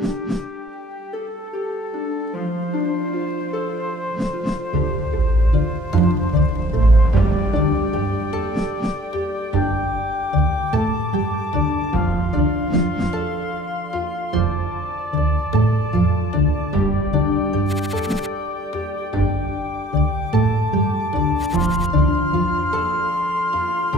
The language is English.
Bye.